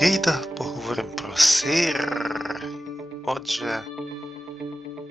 рейда, поговоримо про сир. Отже,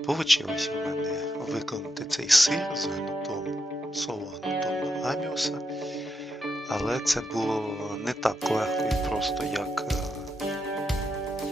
вийшло у мене виконати цей сир з гнутом, соло гнутом аміуса. Але це було не так легко і просто, як, е,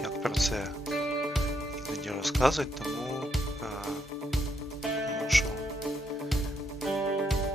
як про це іноді розказують, тому е, мушу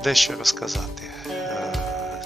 дещо розказати. Е,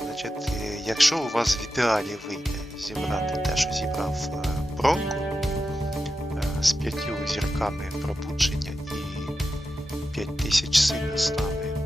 Значить, якщо у вас в ідеалі вийде зібрати те, що зібрав е, Бронко е, з п'ятью зірками пробудження і 5000 синестами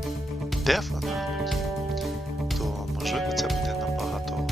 дефа на гноті, то можливо це буде набагато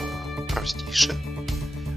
е, простіше.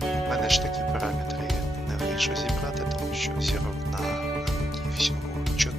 У мене ж такі параметри не вийшло зібрати, тому що зірок на гноті всього 4,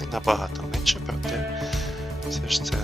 не набагато менше, проте все ж це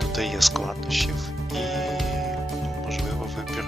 додає складнощів і, вибір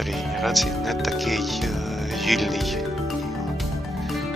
е, генерації не такий е, вільний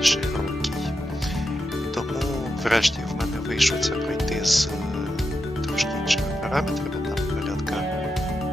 і широкий. Тому, врешті, в мене вийшло це пройти з е, трошки іншими параметрами, там порядка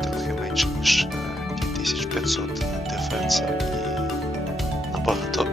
трохи менше, ніж е, 5500 дефенса і набагато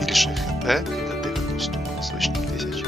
більше ХП на 90 з лишніх тисяч.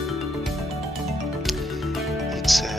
І це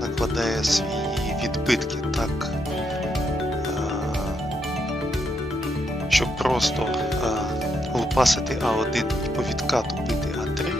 накладає свої відбитки так, щоб просто е, лупасити А1 і по відкату бити А3, е,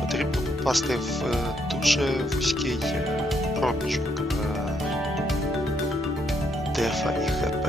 потрібно попасти в е, дуже вузький проміжок дефа і ХП.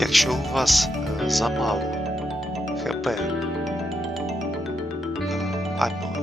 Якщо у вас замало ХП,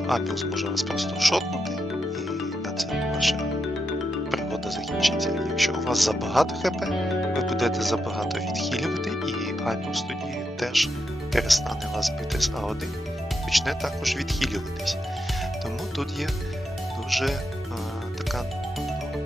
Аміус може вас просто шотнути, і на це ваша пригода закінчиться. Якщо у вас забагато ХП, ви будете забагато відхилювати, і Аміус тоді теж перестане вас бити з А1, почне також відхилюватись. Тому тут є дуже е, така ну,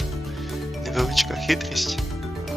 невеличка хитрість, е,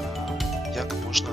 як можна,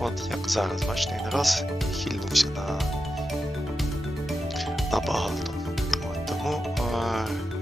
от як зараз, бачите, він раз хильнувся на набагато. От, тому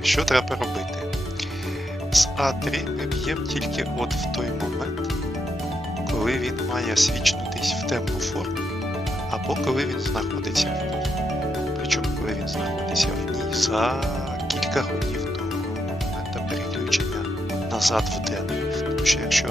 е, що треба робити? З А3 ми б'ємо тільки от в той момент, коли він має свічнутись в темну форму, або коли він знаходиться в ній. Причому коли він знаходиться в ній за кілька ходів до моменту переключення назад в день. Тому що якщо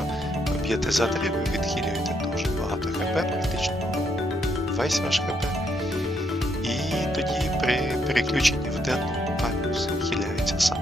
ви б'єте за 3, ви відхилюєте дуже багато ХП, практично весь ваш ХП. І тоді при переключенні в денну аміус хиляється сам.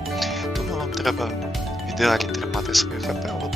Тому вам треба в ідеалі тримати своє ХП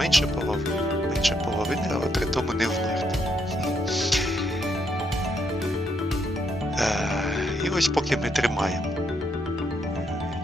менше половини, менше половини, але при тому не вмерти. Е, І ось поки ми тримаємо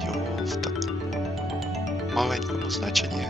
його в такому маленькому значенні,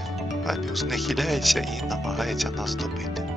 аміус не хиляється і намагається нас добити.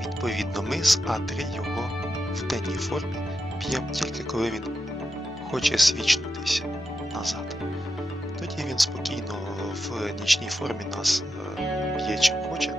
Відповідно, ми з А3 його в денній формі б'ємо тільки коли він хоче свічнутися назад. Тоді він спокійно в нічній формі нас б'є чим хоче.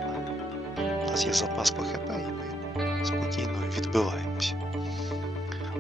У нас є запас по ХП і ми спокійно відбиваємося.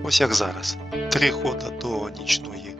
Ось як зараз. Три хода до нічної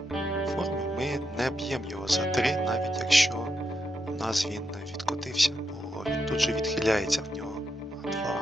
форми ми не б'ємо його за три, навіть якщо у нас він відкотився, бо він тут же відхиляється в нього два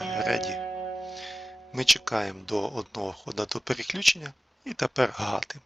е, реді. Ми чекаємо до одного хода до переключення і тепер гатимо.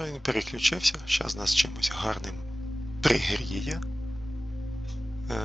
А Він переключився, зараз нас чимось гарним пригріє. Е,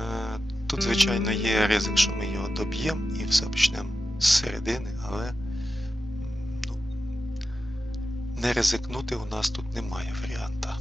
Тут, звичайно, є ризик, що ми його доб'ємо і все почнемо з середини, але ну, не ризикнути у нас тут немає варіанта.